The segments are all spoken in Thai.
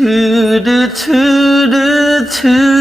ชื่อดื้อชื่อดื้อชื่อ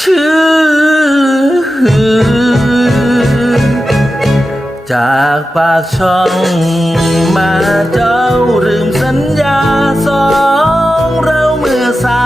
ชื่อจากปากช่อง มาเจ้าลืมสัญญาสองเราเมื่อสา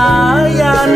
ยัน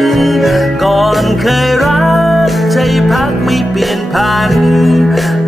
ก่อนเคยรักใช่พักไม่เปลี่ยนพัน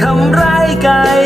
ทำร้ายกาย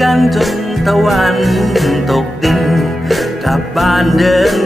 กันจนตะวันตกดินกลับบ้านเดิน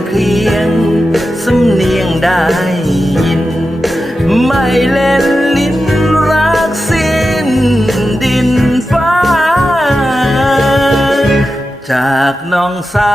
จากน้องสา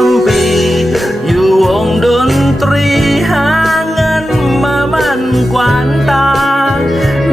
มปี อยู่วงดนตรีหาเงินมามั่นกวานตา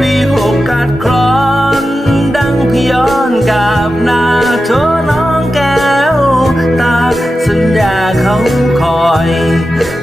วีหกกัดครอนดังพย้อนกับนาโชน้องแก้วตา สัญญาเขาคอย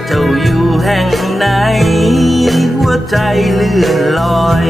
เจ้าอยู่แห่งไหน หัวใจเลื่อนลอย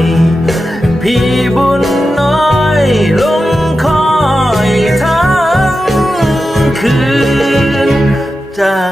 เจ้า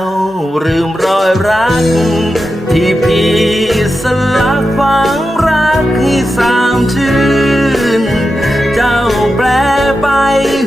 ลืมรอยรัก ที่พี่สลักฝังรักให้สามชื่น เจ้าแปลไป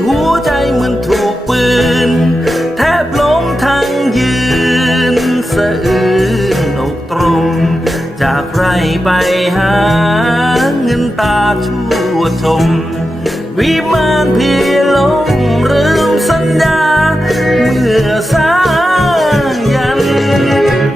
หัวใจเหมือนถูกปืน แทบล้มทั้งยืนสะอื้นอกตรง จากไรไปหาเงินตาชั่วชมวิมานพี่ลงลืมสัญญา เมื่อสายัน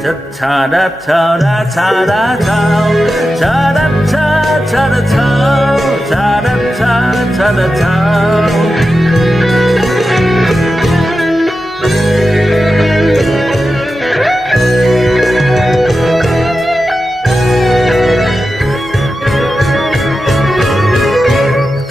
จะชาดาชาดาชาดาชาชาดาชาชาดาชาชาดาชาชาดาชา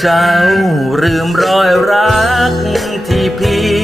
เจ้าลืมรอยรักที่พี่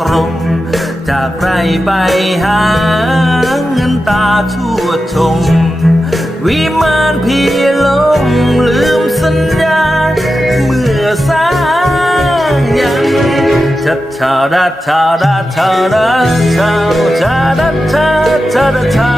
ตรง จากไรไปหาเงินตาชั่วชง วิมานพี่ลงลืมสัญญา เมื่อสางยันชัดชาดาชาดาชาดาชาชาดาชาชาดาชา